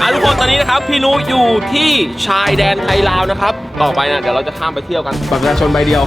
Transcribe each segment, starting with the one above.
อะทุกคนตอนนี้นะครับพี่นุอยู่ที่ชายแดนไทยลาวนะครับ ต่อไปนะเดี๋ยวเราจะข้ามไปเที่ยวกันบัตรประชาชนใบเดียว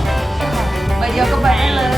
ใบเดียวก็ไปได้เลย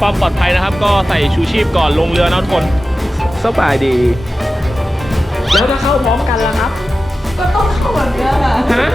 ความปลอดภัยนะครับ ก็ใส่ชูชีพก่อนลงเรือนะทุกคน สบายดี แล้วถ้าเข้าพร้อมกันล่ะครับ ก็ต้องเข้าเหมือนกันอะฮะ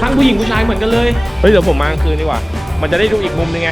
ทั้งผู้หญิงผู้ชายเหมือนกันเลย เฮ้ยเดี๋ยวผมมากลางคืนดีกว่า มันจะได้ดูอีกมุมนึงไง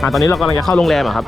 อ่าตอนนี้เรากำลังจะเข้าโรงแรมอะครับ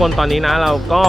คนตอนนี้นะเราก็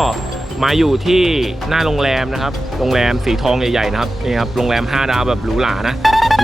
มาอยู่ที่หน้าโรงแรมนะครับ โรงแรมสีทองใหญ่ๆนะครับนี่ครับโรงแรม 5 ดาวแบบหรูหรานะ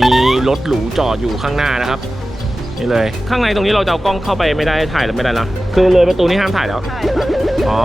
มีรถหรูจอดอยู่ข้างหน้านะครับนี่เลย ข้างในตรงนี้เราจะเอากล้องเข้าไปไม่ได้ถ่ายแล้วไม่ได้แล้วคือเลยประตูนี้ห้ามถ่ายแล้วใช่อ๋อ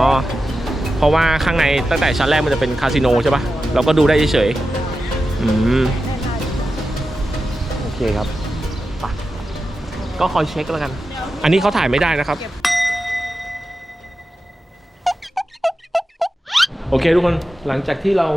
เพราะว่าข้างในตั้งแต่ชั้นแรกมันจะเป็นคาสิโนใช่ปะเราก็ดูได้เฉยๆอืมโอเคครับไปก็คอยเช็คแล้วกัน อันนี้เขาถ่ายไม่ได้นะครับ โอเคทุกคนหลังจากที่เรา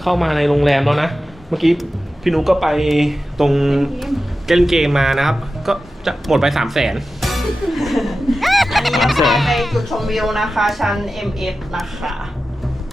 เข้ามาในโรงแรมแล้วนะ เมื่อกี้พี่นุก็ไปตรงเล่นเกมมานะครับ ก็จะหมดไป3 0 0แสน อันนี้นะคะในจุดชมวิวนะคะ ชั้น MS นะคะ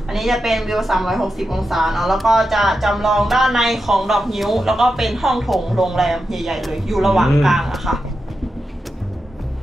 อันนี้จะเป็นวิว 360 องศาเนาะแล้วก็จะจำลองด้านในของดอกนิ้ว แล้วก็เป็นห้องโถงโรงแรมใหญ่ๆเลย อยู่ระหว่างกลางอะค่ะ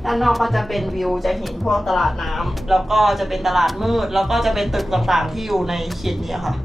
ด้านนอกก็จะเป็นวิวจะเห็นพวกตลาดน้ำแล้วก็จะเป็นตลาดมืด แล้วก็จะเป็นตึกต่างๆที่อยู่ในเขตเนี้ค่ะ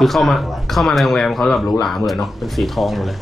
คือเข้ามาเข้ามาในโรงแรมเขาแบบหรูหราหมดเลยเนาะเป็นสีทองหมดเลย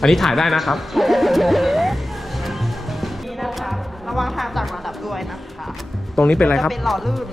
อันนี้ถ่ายได้นะครับ นี่นะคะระวังทางจากระดับด้วยนะคะ ตรงนี้เป็นอะไรครับ จะเป็นหล่อลื่น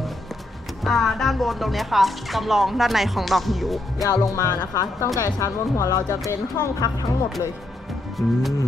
อ่า ด้านบนตรงเนี้ยค่ะจำลองด้านในของดอกหิวยาวลงมานะคะ ตั้งแต่ชั้นบนหัวเราจะเป็นห้องพักทั้งหมดเลย อืม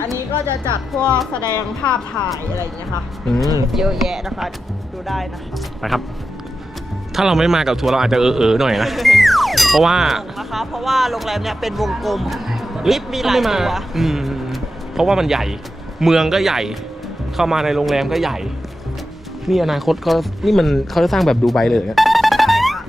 อันนี้ก็จะจัดพวกแสดงภาพถ่ายอะไรอย่างเงี้ยค่ะ อืมเยอะแยะนะคะ ดูได้นะคะไปครับ ถ้าเราไม่มากับทัวร์เราอาจจะเออเออๆหน่อยนะ เพราะว่านะคะ เพราะว่าโรงแรมเนี้ยเป็นวงกลมลิฟต์มีหลายถ้ไตัว อืมเพราะว่ามันใหญ่ เมืองก็ใหญ่ เข้ามาในโรงแรมก็ใหญ่ นี่อนาคตเขานี่มันเขาจะสร้างแบบดูไบเลยเหรอเนี่ยใช่ค่ะ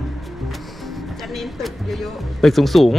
จะเน้นตึกเยอะตึกสูงสูง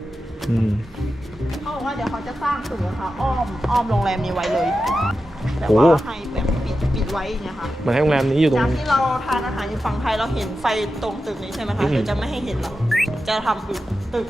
ๆอืม มอ้อมโรงแรมนี้ไว้เลยแต่โอ้ว่าให้แบบปิดปิดไว้อย่างเงี้ยค่ะเหมือนให้โรงแรมนี้อยู่ตรง จากที่เราทานอาหารอยู่ฝั่งไทยเราเห็นไฟตรงตึกนี้ใช่ไหมอืคะมเดี๋ยวจะไม่ให้เห็นหรอกจะทำตึกตึก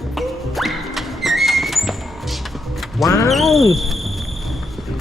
ว้าว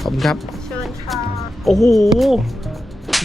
ขอบคุณครับ เชิญค่ะโอ้โห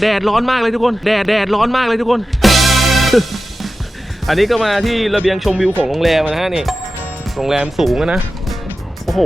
แดดร้อนมากเลยทุกคน แดดแดดร้อนมากเลยทุกคน อันนี้ก็มาที่ระเบียงชมวิวของโรงแรมนะฮะนี่ โรงแรมสูงอะนะ โอ้โห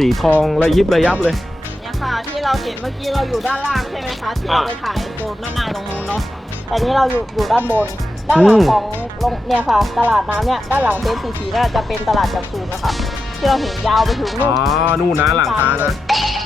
สีทองระยิบระยับเลย เนี่ยค่ะ ที่เราเห็นเมื่อกี้เราอยู่ด้านล่างใช่ไหมคะที่เราอะไปถ่ายโซนด้านหน้าตรงนู้นเนาะแต่นี้เราอยู่อยู่ด้านบน ด้านหลัอืงมของโรงเนี่ยค่ะ ตลาดน้ำเนี่ยด้านหลังเต็นท์สีสีน่าจะเป็นตลาดจับซูนนะคะที่เราเห็นยาวไปถึงอ๋นู่อนนู่นนะหลังคานะ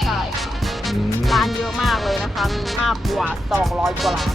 ใช่ค่ะอืมร้านเยอะมากเลยนะคะมีมากกว่า 200กว่าร้าน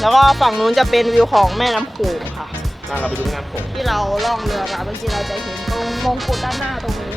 แล้วก็ฝั่งนู้นจะเป็นวิวของแม่น้ำโขงค่ะน่าเราไปดูแม่น้ำโขงที่เราล่องเรือมาเมื่อกี้เราจะเห็นตรงมงกุฎด้านหน้าตรงนี้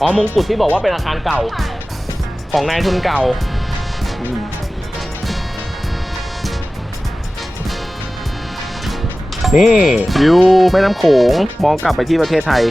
อ๋อมงกุฎที่บอกว่าเป็นอาคารเก่าใช่ค่ะของนายทุนเก่าอืมนี่วิวแม่น้ำโขงมองกลับไปที่ประเทศไทย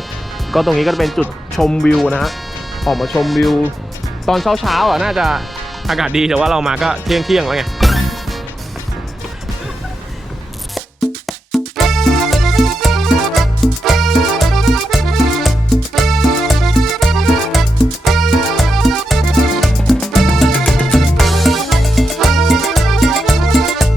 ก็ตรงนี้ก็จะเป็นจุดชมวิวนะฮะออกมาชมวิว ตอนเช้าเช้าๆอะน่าจะอากาศดีแต่ว่าเรามาก็เที่ยงเที่ยงๆแล้วไง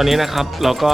ตอนนี้นะครับ เราก็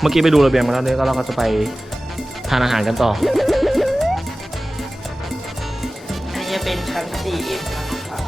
เมื่อกี้ไปดูระเบียงมาแล้วเนี่ยก็เราก็จะไปทานอาหารกันต่อ อันนี้จะเป็นชั้น 4F นะคะ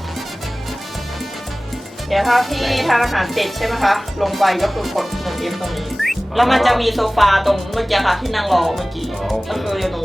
เดี๋ยวถ้าพี่ทานอาหารเสร็จใช่ไหมคะ ลงไปก็คือกดหนึ่ง F ตรงนี้ แล้วมันจะมีโซฟาตรงเมื่อกี้ค่ะที่นั่งรอเมื่อกี้ อ๋อโอเค ก็คือเดี๋ยวหนู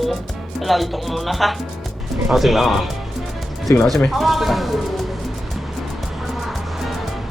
เราอยู่ตรงนู้นนะคะ เอาถึงแล้วเหรอถึงแล้วใช่ไหมเพราะว่ามันอยู่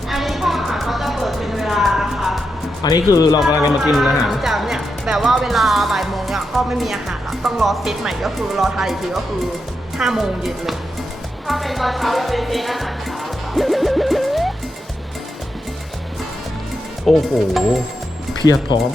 อันนี้ห้องอาหารเขาจะเปิดเป็นเวลานะคะ อันนี้คือเรากำลังจะมากินอาหาร จากเนี่ยแบบว่าเวลาบ่ายโมงเนี่ยก็ไม่มีอาหารละต้องรอเซตใหม่ก็คือรอทานอีกทีก็คือ5โมงเย็นเลย ถ้าเป็นตอนเช้าจะเป็นเต็นท์อาหารเช้าค่ะโอ้โห เพียบพร้อม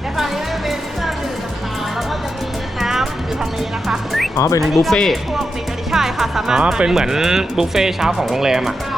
ในฝั่งนี้ก็จะเป็นเครื่องดื่มต่างๆแล้วก็จะมีน้ำอยู่ทางนี้นะคะอ๋อเป็นบุฟเฟ่ต์ พวกเบเกอรี่ใช่ค่ะสามารอ๋ถอทาเป็นเหมือนบุฟเฟ่ต์เช้าของโรงแรมอะได้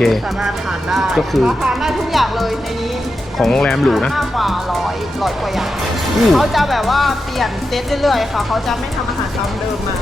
เค สามารถทานได้ก็คือทานได้ทุกอย่างเลยในนี้ของโรงแรมหรูนะมากกว่าร้อยร้อยกว่าอย่างอืมเขาจะแบบว่าเปลี่ยนเซตเรื่อยๆค่ะ เขาจะไม่ทำอาหารซ้ำเดิมมา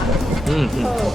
อืมอืมเพิ่ม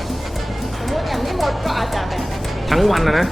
สมมติอย่างนี้หมดก็อาจจะแบบทั้งวันนะนะ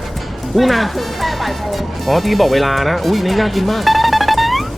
อู้นะถึงแค่บ่ายโมงอ๋อที่บอกเวลานะ อุ้ยนี่น่ากินมาก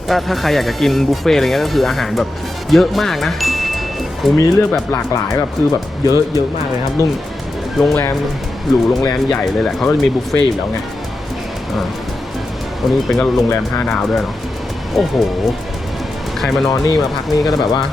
ถ้าถ้าใครอยากจะกินบุฟเฟ่ต์อะไรเงี้ยก็คืออาหารแบบเยอะมากนะโอ้มีเลือกแบบหลากหลายแบบคือแบบเยอะเยอะมากเลยครับนุ่มโรงแรม หรูโรงแรมใหญ่เลยแหละเขาก็จะมีบุฟเฟ่ต์อยู่แล้วไงอ่าวันนี้เป็นก็โรงแรม5ดาวด้วยเนาะโอ้โห ใครมานอนนี่มาพักนี่ก็จะแบบว่า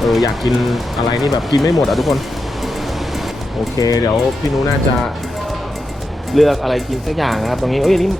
เอออยากกินอะไรนี่แบบกินไม่หมดอะทุกคน โอเค เดี๋ยวพี่นุน่าจะเลือกอะไรกินสักอย่างนะครับ ตรงนี้เอ้ยอันนี้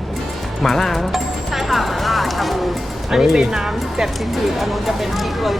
หมาล่าปะใช่ค่ะหมาล่าชาบูอันนี้เฮ้ยเป็นน้ำแบบซีฟู้ดอันนู้นจะเป็นพริกเลย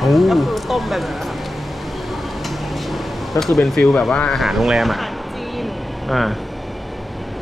โอ้ก็คือต้มแบบนี้ค่ะก็คือเป็นฟิลแบบว่าอาหารโรงแรมอาอะหารจีน อ่า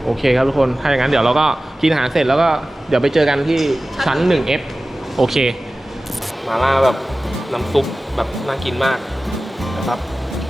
โอเคครับทุกคน ถ้าอย่างนั้นเดี๋ยวเราก็กินอาหารเสร็จแล้วก็เดี๋ยวไปเจอกันที่ชั้น 1F โอเคหมาล่าแบบน้ำซุปแบบน่ากินมากนะครับ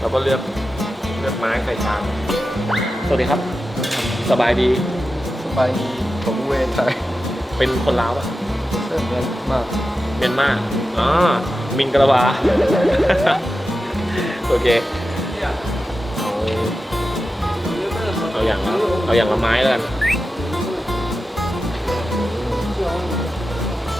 แล้วก็เลือกเลือกไม้ใส่ชาม สวัสดีครับ สบายดี สบายดีผมเวทไทยเป็นคนลาวปะเริ่มเรียนมากเมียนมาอ๋อมินกระบา โอเคเอา เอาอย่างละเอาอย่างละไม้แล้วกัน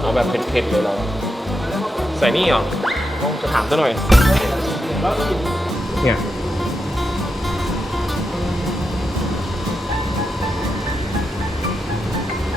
เอาแบบเผ็ดๆเลยเราใส่นี่เหรอต้องจะถามซะหน่อยเนี่ย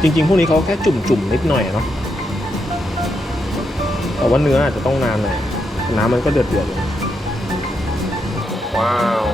จริงๆ พวกนี้เขาแค่จุ่มๆนิดหน่อยอะเนาะแต่ว่าเนื้ออาจจะต้องนานหน่อยน้ำมันก็เดือดเดือดๆอยู่ว้าว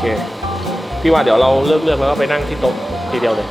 เค พี่ว่าเดี๋ยวเราเลือกเลือกแล้วก็ไปนั่งที่โต๊ะทีเดียวเลย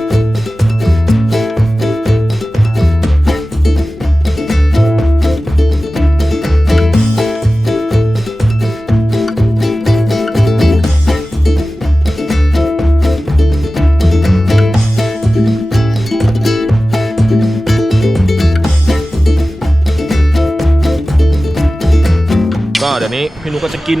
กก็จะกิน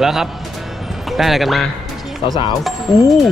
แล้วครับ ได้อะไรกันมา สาวๆ อู้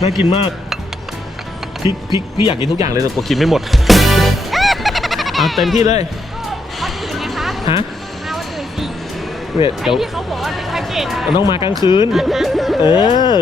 น่ากินมากพี่พี่พี่อยากกินทุกอย่างเลยแต่กลัวกินไม่หมด เอาเต็มที่เลยวันอื่นนะคะ ฮะมาวันอื่นสิเนี่ยไอ้เดี๋ยวที่เขาบอกว่าเป็นแพ็กเกจอะมันต้องมากลางคืน เออ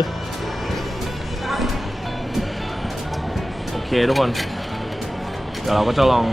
โอเคทุกคน เดี๋ยวเราก็จะลอง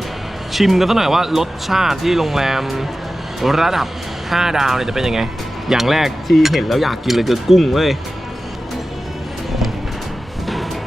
ชิมกันสักหน่อยว่ารสชาติที่โรงแรม ระดับ 5 ดาวเนี่ยจะเป็นยังไง อย่างแรกที่เห็นแล้วอยากกินเลยคือกุ้งเว้ย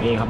นี่ครับ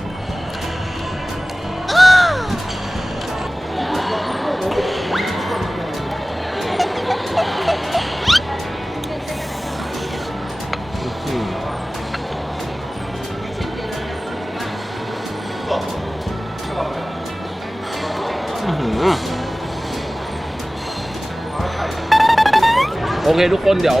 โอเคทุกคนเดี๋ยว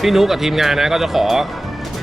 พี่นุกับทีมงานนะ ก็จะขอ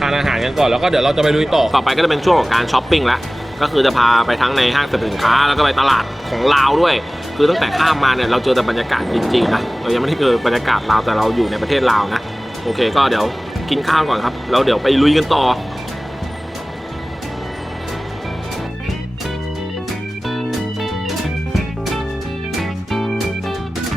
ทานอาหารกันก่อนแล้วก็เดี๋ยวเราจะไปลุยต่อต่อไปก็จะเป็นช่วงของการช้อปปิ้งละก็คือจะพาไปทั้งในห้างสรรพสินค้าแล้วก็ไปตลาดของลาวด้วย คือตั้งแต่ข้ามมาเนี่ยเราเจอแต่บรรยากาศจริงๆนะเรายังไม่ได้เจอบรรยากาศลาวแต่เราอยู่ในประเทศลาวนะ โอเค ก็เดี๋ยวกินข้าวก่อนครับแล้วเดี๋ยวไปลุยกันต่อ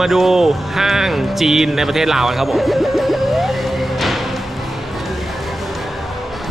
มาดูห้างจีนในประเทศลาวกันครับผม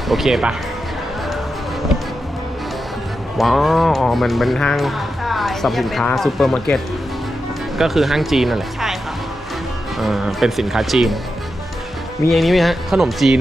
โอเคปะว้าวอ๋อมันเป็นห้างใช่สรรพสินค้าซูเปอร์มาร์เก็ตก็คือห้างจีนนั่นแหละใช่ค่ะอ่าเป็นสินค้าจีน มีอันนี้ไหมฮะ ขนมจีน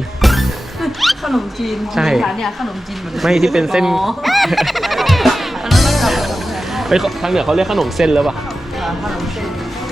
ขนมจีนใช่ ร้านเนี่ยขนมจีนเหมือนไม่ที่เป็นเส้นอ๋ออันนั้นไม่กลับขนมแทนเฮ้ยทางเหนือเขาเรียกขนมเส้นแล้วป่ะขนมเส้น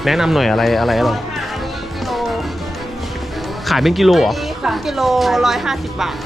แนะนำหน่อยอะไรอะไรอร่อยอันนี้กิโลขายเป็นกิโลเหรอนี่ครึ่งกิโลร้อยห้าสิบบาท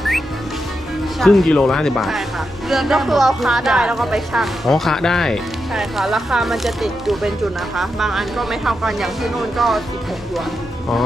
ครึ่งกิโลละห้าสิบบาทใช่ค่ะเลือกก็ได้หมคือเอาค้าได้แล้วก็ไปชั่ง อ๋อคะได้ ใช่ค่ะ ราคามันจะติดอยู่เป็นจุดนะคะ บางอันก็ไม่เท่ากันอย่างที่นู่นก็ 16หยวนอ๋อ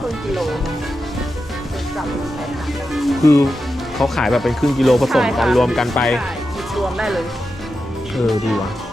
ครึ่งกิโลจับคือเขาขายแบบเป็นครึ่งกิโลผสมกันรวมกันไปใช่หยิบรวมได้เลย เออดีว่ะโ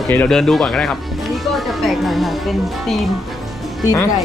อเคเดี๋ยวเดินดูก่อนก็ได้ครับ อันนี้ก็จะแปลกหน่อยค่ะ เป็นตีน ตีนฮะไก่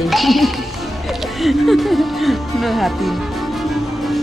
เนื้อค่ะตีน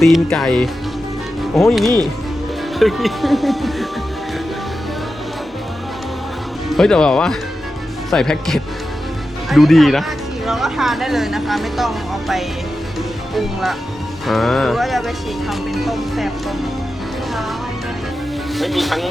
ตีนไก่ โอ้ยนี่เฮ้ยเฮ้ยแต่แบบว่า ใส่แพ็กเกจดูดีนะอัสามารถฉีกแล้วก็ทานได้เลยนะคะ ไม่ต้องเอาไปปรุงละอ่าหรือว่าจะไปฉีกทำเป็นต้มแซ่บต้มไม่มีทั้ง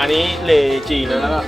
อันนี้เลจีนนะแล้วก็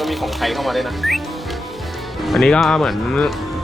ก็มีของไทยเข้ามาด้วยนะ อันนี้ก็เหมือน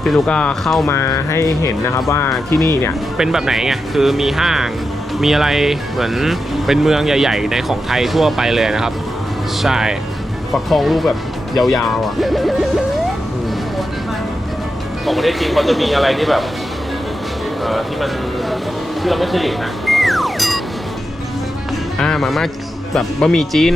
พี่ลูกก็เข้ามาให้เห็นนะครับว่าที่นี่เนี่ยเป็นแบบไหนไงคือมีห้างมีอะไรเหมือนเป็นเมืองใหญ่ ๆ ในของไทยทั่วไปเลยนะครับ ใช่ฟักทองรูปแบบยาวๆอะอืมของประเทศจีนเขาจะมีอะไรที่แบบเอ่อที่มันที่เราไม่เคยเห็นนะอ่ามาม่าแบบบะหมี่จีน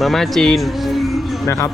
มาม่าจีนนะครับ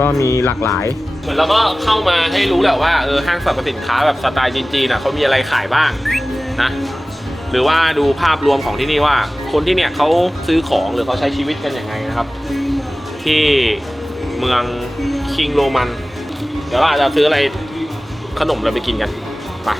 ก็มีหลากหลาย เหมือนเราก็เข้ามาให้รู้แหละว่าเออห้างสรรพสินค้าแบบสไตล์จีนๆอะเขามีอะไรขายบ้างนะหรือว่าดูภาพรวมของที่นี่ว่า คนที่เนี่ยเขาซื้อของหรือเขาใช้ชีวิตกันยังไงนะครับ ที่เมืองคิงโรมัน เดี๋ยวเราอาจจะซื้ออะไรขนมเราไปกินกันไป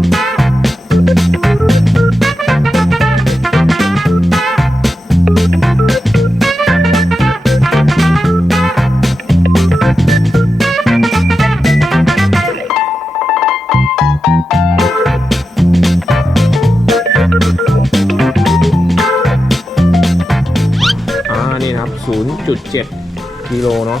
7กิโลเนาะ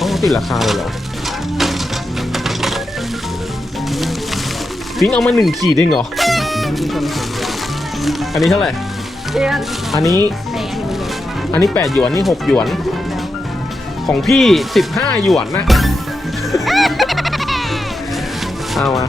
อ๋อติดราคาเลยเหรอพิงเอามาหนึ่งขีดเองเหรอ อันนี้เท่าไหร่ อันนี้ อันนี้8หยวนนี่6หยวน ของพี่15หยวนนะ เอามา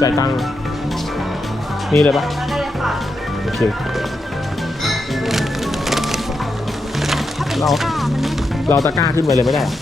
จ่ายตังค์นี่เลยปะได้เลยค่ะโอเคเราเราตะกร้าขึ้นไปเลยไม่ได้เหรอ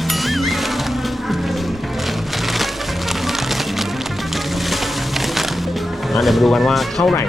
อะเดี๋ยวมาดูกันว่าเท่าไหร่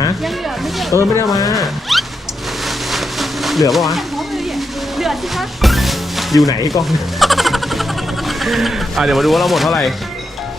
ฮะยังเหลือไม่เยอะเออไม่ได้เอามา เหลือปะวะพร้อมเลยเนี่ยเหลือสิคะอยู่ไหนกล้อง อะเดี๋ยวมาดูว่าเราหมดเท่าไหร่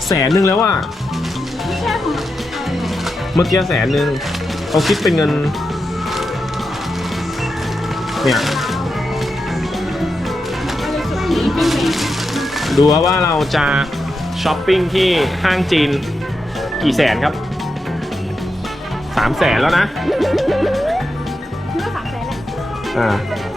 แสนหนึ่งแล้วอะไม่ใช่ของเมื่อกี้แสนหนึ่งเขาคิดเป็นเงิน เนี่ย ดูว่าเราจะช้อปปิ้งที่ห้างจีนกี่แสนครับ สามแสนแล้วนะคิดว่าสามแสนแหละอ่า ฮะแต่เลง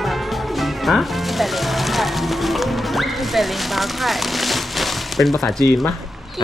ค่ะ แต่เลงบ้าไข่เป็นภาษาจีนปะ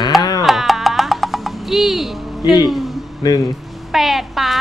อ้าวป๋าอี้หยี่นึ่งหนึ่งแปดป๋า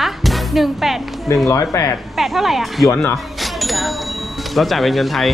หนึ่งแปดหนึ่งร้อยแปดแปดเท่าไหร่อะหยวนเหรอเราจ่ายเป็นเงินไทย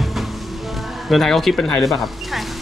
เงินไทยเขาคิดเป็นไทยหรือเปล่าครับใช่ค่ะ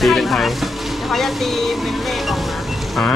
ตีเป็นไทยเดี๋ยวเขาจะตีเป็นเลขออกมาอ่า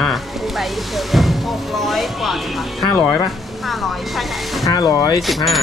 ใบเฉยหกร้อยกว่าค่ะห้าร้อยป่ะห้าร้อยใช่ใช่ห้าร้อยสิบห้า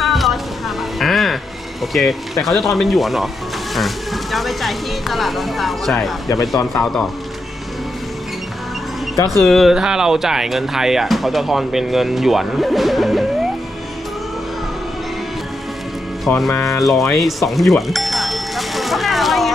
ห้าร้อยสิบห้าบาท อ่า โอเค แต่เขาจะทอนเป็นหยวนเหรอ อ่า จะเอาไปจ่ายที่ตลาดรองเท้าใช่ เดี๋ยวไปตอนซาวต่อ ก็คือถ้าเราจ่ายเงินไทยอะ เขาจะทอนเป็นเงินหยวนอืมทอนมาร้อยสองหยวนก็ห้าร้อยไง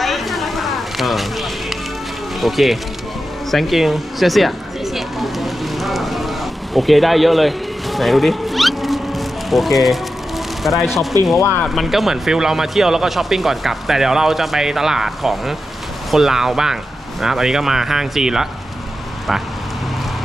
อ่าโอเค thank you เสียเสียโอเคได้เยอะเลย ไหนดูดิเโอเค ก็ได้ช้อปปิ้งเพราะว่ามันก็เหมือนฟิลเรามาเที่ยวแล้วก็ช้อปปิ้งก่อนกลับ แต่เดี๋ยวเราจะไปตลาดของคนลาวบ้างนะครับอันนี้ก็มาห้างจีนแล้วไป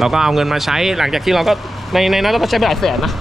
เราก็เอาเงินมาใช้หลังจากที่เราก็ในในนั้นเราก็ใช้ไปหลายแสนนะ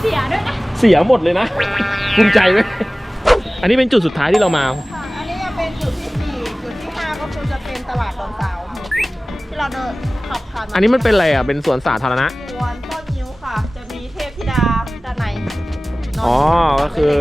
เสียด้วยนะเสียหมดเลยนะภูมิใจไหมอันนี้เป็นจุดสุดท้ายที่เรามา ค่ะอันนี้จะเป็นจุดที่สี่จุดที่ห้าก็คือจะเป็นตลาดดอนสาวที่เราเดินขับผ่านมาอันนี้มันเป็นอะไรอะเป็นสวนสาธารณะส นนอ๋อ ก็คือ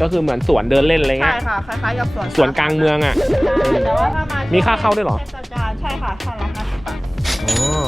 ก็คือเหมือนสวนเดินเล่นอะไรใช่เงี้ย ค่ะคล้ายๆกับสวนสวนกลางเมืองอะใช่แต่ว่าถ้ามามีมีค่าเข้าด้วยเหรอ เทศกาลใช่ค่ะท่านละห้าสิบบาทอ๋อ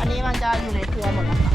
อันนี้มันจะอยู่ในเครือหมดแล้วค่ะ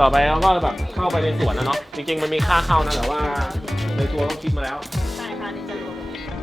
ต่อไปเราก็แบบเข้าไปในสวนนะเนาะ จริงๆ มันมีค่าเข้านะแต่ว่าในทัวร์เขาคิดมาแล้ว ใช่ค่ะนี่จะรู้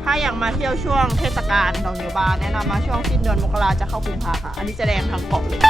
ถ้าอยากมาเที่ยวช่วงเทศกาลดอกนิ้วบานแนะนำมาช่วงสิ้นเดือนมกราจะเข้ากุมภาค่ะ อันนี้จะแดงทั้งเกาะเลย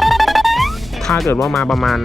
ถ้าเกิดว่ามาประมาณ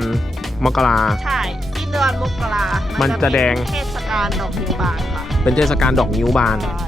มกราใช่สิ้นเดือนมกรามัมันจะแดง เทศกาลดอกนิ้วบานค่ะ เป็นเทศกาลดอกนิ้วบานใช่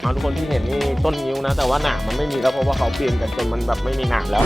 เอาทุกคนที่เห็นนี่ต้นนิ้วนะ แต่ว่าหนามมันไม่มีแล้วเพราะว่าเขาเปลี่ยนกันจนมันแบบไม่มีหนามแล้ว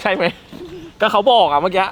ใช่ไหมก็เขาบอกอะเมื่อกี้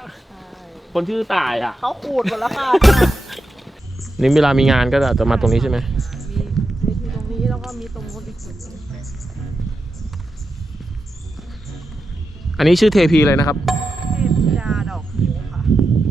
คนชื่อต่ายอะเขาขูดหมดแล้วค่ะ นี่เวลามีงานก็จะมาตรงนี้ใช่ไหมมีเวทีตรงนี้แล้วก็มีตรงนู้นอีกจุดหนึ่งอันนี้ชื่อเทพีเลยนะครับ เทพธิดาดอกนิ้วค่ะ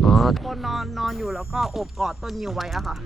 อ๋อ คนนอนนอนอยู่แล้วก็โอบกอดต้นนิ้วไว้อะค่ะ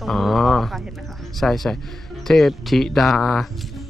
ตรงอ๋อนู้นเขาค่ะเห็นไหมคะใช่ใช่เทพธิดา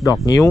ดอกนิ้ว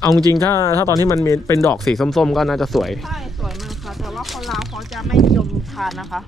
เอาจริงๆถ้าถ้าตอนที่มันมีเป็นดอกสีส้มๆ ก็น่าจะสวย ใช่สวยมากค่ะ แต่ว่าคนลาวเขาจะไม่นิยมทานนะคะ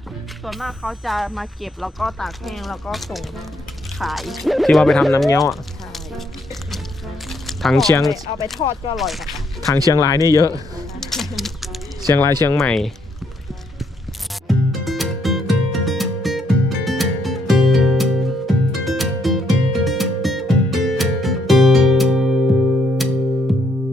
ส่วนมากเขาจะมาเก็บแล้วก็ตากแห้งแล้วก็ส่งขายที่ว่าไปทำน้ำเงี้ยวอะใช่ทางเชียงอาไปเอาไปทอดก็อร่อยนะคะทางเชียงรายนี่เยอะ เชียงรายเชียงใหม่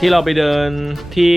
ที่เราไปเดินที่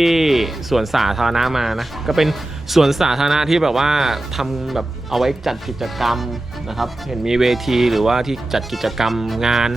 สวนสาธารณะมานะ ก็เป็นสวนสาธารณะที่แบบว่าทำแบบเอาไว้จัดกิจกรรมนะครับ เห็นมีเวทีหรือว่าที่จัดกิจกรรมงาน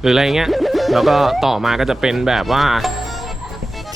หรืออะไรเงี้ย แล้วก็ต่อมาก็จะเป็นแบบว่า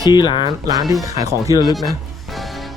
ที่ร้านร้านที่ขายของที่ระลึกนะ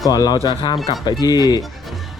ก่อนเราจะข้ามกลับไปที่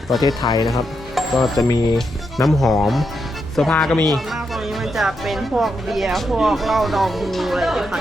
ประเทศไทยนะครับ ก็จะมีน้ำหอม สื้อผ้าก็มี ส่วนมากตรงนี้มันจะเป็นพวกเบียร์พวกเหล้าดองงูอะไรอย่างเงี้ยค่ะ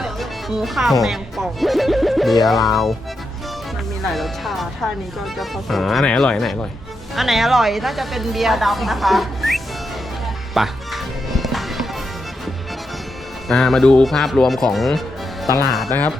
งูข้าวโอ้แมงป่อง เบียร์ลาวมันมีหลายรสชาติถ้าอันนี้ก็จะผสอ่ามอันไหนอร่อยอันไหนอร่อยอันไหนอร่อยน่าจะเป็นเบียร์ดำนะคะ ไปอ่ามาดูภาพรวมของตลาดนะครับ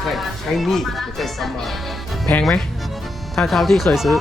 ใช่ใช้นี่ไม่ใช่ซัมมาแพงไหมถ้าเท่าที่เคยซื้อ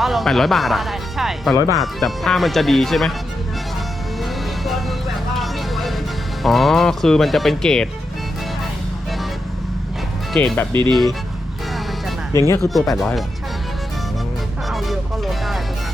800ค่ะแต่ว่าลง800บาทอะ ได้ใช่800บาท แต่ผ้ามันจะดีใช่ไหมตัวนึงแบบว่าไม่น้อยเลยอ๋อ คือมันจะเป็นเกรดเกรดแบบดีถ้ามันจะหนาๆ อย่างเงี้ยคือตัว 800เหรออ๋อถ้าเอาเยอะก็ลดได้ประมาณ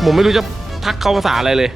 600ผมไม่รู้จะทักเข้าภาษาอะไรเลย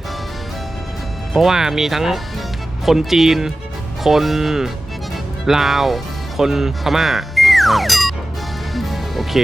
เพราะว่ามีทั้งคนจีน คนลาว คนพม่าอ่าโอเค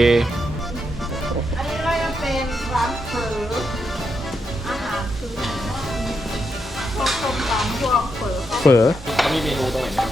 เฝอข้าวเฝอเขามีเมนูตรงไหนนะ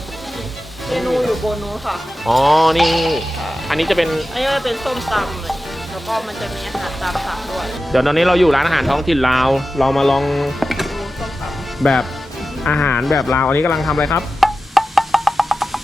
เมนูอยู่บนนู้นค่ะอ๋อ นี่ อันนี้จะเป็น อันนี้ก็จะเป็นส้มตำเลยแล้วก็มันจะมีอาหารตามสั่งด้วยเดี๋ยวตอนนี้เราอยู่ร้านอาหารท้องถิ่นลาว เรามาลองดูส้มตำแบบอาหารแบบลาว อันนี้กำลังทำอะไรครับ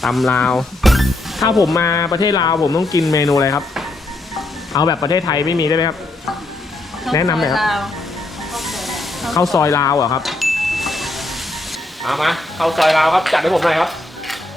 ตำลาว ถ้าผมมาประเทศลาวผมต้องกินเมนูอะไรครับ เอาแบบประเทศไทยไม่มีได้ไหมครับ แนะนำหน่อยครับ ข้าวซอยลาวเหรอครับ เอามาข้าวซอยลาวครับ จัดให้ผมหน่อยครับ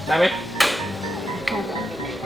ได้ไหม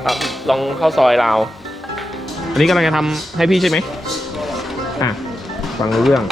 ครับลองข้าวซอยลาว อันนี้กำลังจะทำให้พี่ใช่ไหมอะฟังรู้เรื่อง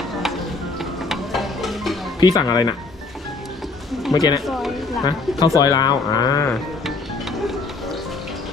พี่สั่งอะไรน่ะ เมื่อกี้เนี่ยซอยหลังนะข้าวซอยลาวอ่า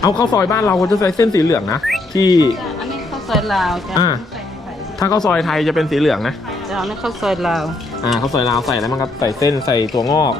เอาข้าวซอยบ้านเราก็จะใส่เส้นสีเหลืองนะที่ อันนี้ข้าวซอยลาวจ้ะอ่า ถ้าข้าวซอยไทยจะเป็นสีเหลืองนะ เดี๋ยวอันนี้ข้าวซอยลาวอ่าข้าวซอยลาวใส่อะไรบ้างครับใส่เส้นใส่ตัวงอก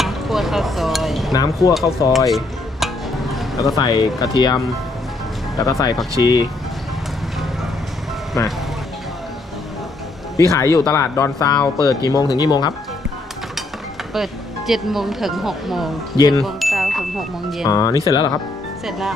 น้ำคั่วข้าวซอยน้ำคั่วข้าวซอย แล้วก็ใส่กระเทียม แล้วก็ใส่ผักชีมาพี่ขายอยู่ตลาดดอนซาวเปิดกี่โมงถึงกี่โมงครับ เปิดเจ็ดโมงถึงหกโมงเย็น จ็ดโมงเช้าถึงหกโมงเย็นอ๋อนี่เสร็จแล้วเหรอครับ เสร็จแล้ว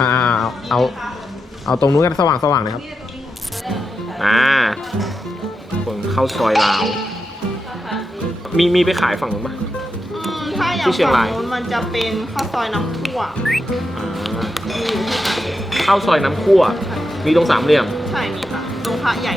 อ่าเอาเอาเอาตรงนู้นกันสว่างสว่างๆเลยครับ อ่า คนเข้าซอยลาว มีมีไปขายฝั่งนู้นปะ อืมถ้าอย่างที่เชียงราย ฝั่งนู้นมันจะเป็นข้าวซอยน้ำคั่วอ่ามีอยู่ที่ไหนข้าวซอยน้ำคั่ว มีตรงสามเหลี่ยม ใช่มีค่ะตรงพระใหญ่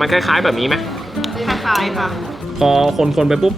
มันคล้ายๆ แบบนี้ไหม คล้ายๆค่ะ พอคนคนๆไปปุ๊บ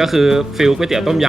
ก็คือฟิลก๋วยเตี๋ยวต้มย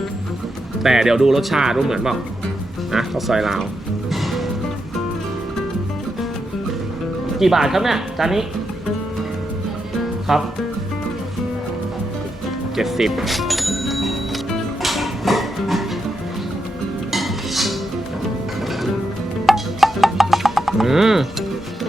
ำ แต่เดี๋ยวดูรสชาติว่าเหมือนเปล่านะข้าวซอยลาว กี่บาทครับเนี่ยจานนี้ ครับเจ็ดสิบอืม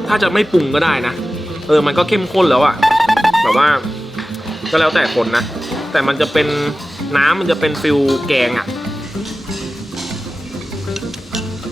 ถ้าจะไม่ปรุงก็ได้นะ เออ มันก็เข้มข้นแล้วอะแบบว่า ก็แล้วแต่คนนะ แต่มันจะเป็นน้ำมันจะเป็นฟิลแกงอะ่ะ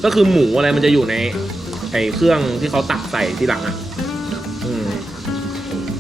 ก็คือหมูอะไรมันจะอยู่ในไอ้เครื่องที่เขาตักใส่ทีหลังอะ่ะอืม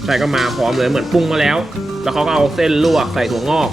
ใส่ก็มาพร้อมเลยเหมือนปรุงมาแล้ว แล้วเขาก็เอาเส้นลวกใส่ถั่วงอก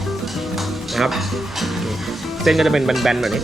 นะครับ เส้นก็จะเป็นแบนๆแบบนี้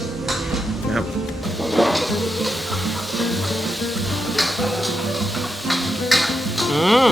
นะครับอืม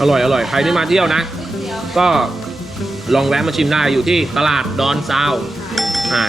อร่อยอร่อยใครที่มาเที่ยวนะ ก็ลองแวะมาชิมได้อยู่ที่ตลาดดอนซาวอ่า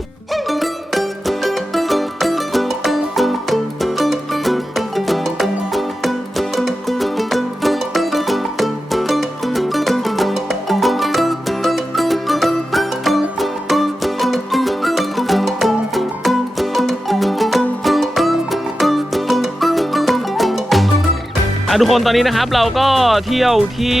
ะทุกคนตอนนี้นะครับเราก็เที่ยวที่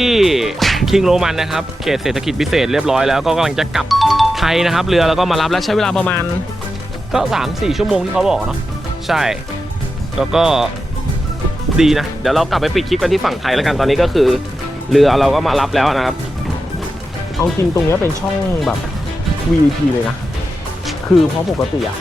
คิงโรมันนะครับเขตเศรษฐกิจพิเศษเรียบร้อยแล้วก็กำลังจะกลับไทยนะครับเรือแล้วก็มารับแล้วใช้เวลาประมาณก็3-4 ชั่วโมงที่เขาบอกเนาะใช่แล้วก็ดีนะ เดี๋ยวเรากลับไปปิดคลิปกันที่ฝั่งไทยแล้วกันตอนนี้ก็คือ เรือเราก็มารับแล้วนะครับ เอาจริงตรงนี้เป็นช่องแบบ VIP เลยนะ คือเพราะปกติอะ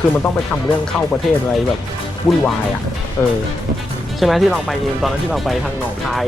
คือมันต้องไปทำเรื่องเข้าประเทศอะไรแบบวุ่นวายอะเออ ใช่ไหมที่เราไปเองตอนนั้นที่เราไปทางหนองคาย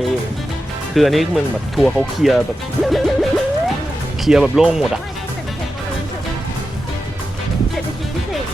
คืออันนี้มันแบบทัวร์เขาเคลียร์แบบเคลียร์แบบโล่งหมดอะเศรษฐกิจพิเศษ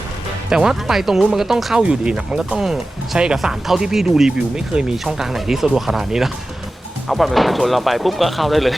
แต่ว่าไปตรงนู้นมันก็ต้องเข้าอยู่ดีนะมันก็ต้องใช้เอกสารเท่าที่พี่ดูรีวิว ไม่เคยมีช่องทางไหนที่สะดวกขนาดนี้นะเอาบัตรประชาชนเราไปปุ๊บก็เข้าได้เลย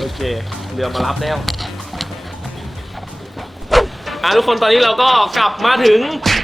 โอเคเรือมารับแล้ว อะทุกคนตอนนี้เราก็กลับมาถึง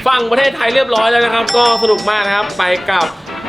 ฝั่งประเทศไทยเรียบร้อยแล้วนะครับ ก็สนุกมากนะครับไปกับ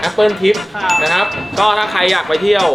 Apple Trip ครับนะครับ ก็ถ้าใครอยากไปเที่ยว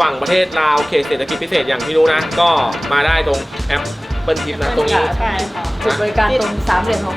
ฝั่งประเทศลาวเขตเศรษฐกิจพิเศษอย่างที่รู้นะ ก็มาได้ตรง Apple Trip นะตรงนี้ ใช่ค่ะจุดบริการตรงสามเหลี่ยมทอง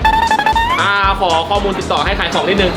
อ่าขอข้อมูลติดต่อให้ขายของนิดนึง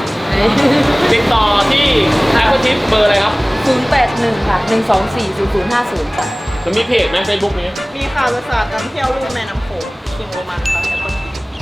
ติดต่อที่ Apple Trip เบอร์อะไรครับ ศูนย์แปดหนึ่งค่ะหนึ่งสองสี่ศูนย์ศูนย์ห้าศูนย์ค่ะจะมีเพจไหมเฟซบุ๊กนี้ มีค่ะบริษัทนำเที่ยวรูปแม่น้ำโขงคิงโรมันค่ะแล้วก็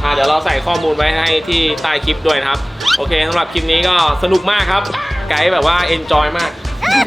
อ่าเดี๋ยวเราใส่ข้อมูลไว้ให้ที่ใต้คลิปด้วยนะครับ โอเคสำหรับคลิปนี้ก็สนุกมากครับ ไกด์แบบว่าเอนจอยมาก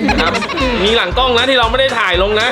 นะครับมีหลังกล้องนะที่เราไม่ได้ถ่ายลงนะ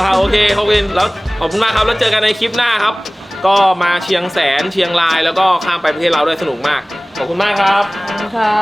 อ่าโอเคขอบคุณแล้วขอบคุณมากครับแล้วเจอกันในคลิปหน้าครับ ก็มาเชียงแสนเชียงรายแล้วก็ข้ามไปประเทศเราวด้วยสนุกมากขอบคุณมากครับ ค่ะ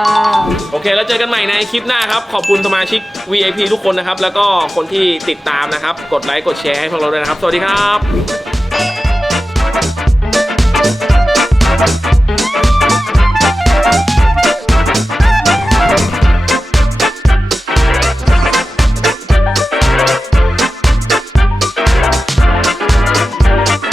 โอเค แล้วเจอกันใหม่ในคลิปหน้าครับ ขอบคุณสมาชิก VIP ทุกคนนะครับ แล้วก็คนที่ติดตามนะครับ กดไลค์ กดแชร์ให้พวกเราด้วยนะครับ สวัสดีครับ